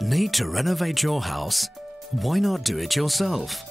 Need to renovate your house? Why not do it yourself?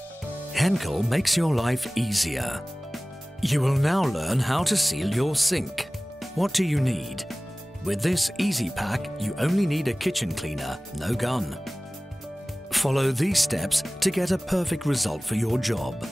Henkel makes your life easier. You will now learn how to seal your sink. What do you need? With this easy pack, you only need a kitchen cleaner, no gun. Follow these steps to get a perfect result for your job.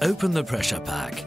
Open the pressure pack.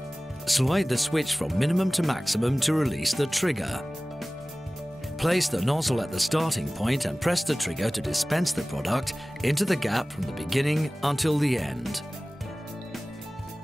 Slide the switch from minimum to maximum to release the trigger. Place the nozzle at the starting point and press the trigger to dispense the product into the gap from the beginning until the end.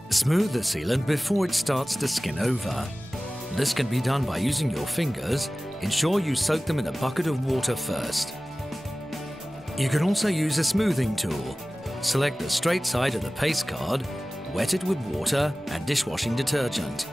Smooth the sealant before it starts to skin over. This can be done by using your fingers. Ensure you soak them in a bucket of water first. You can also use a smoothing tool. Select the straight side of the paste card, wet it with water and dishwashing detergent.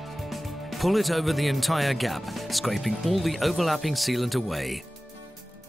Pull it over the entire gap, scraping all the overlapping sealant away.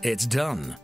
It's done.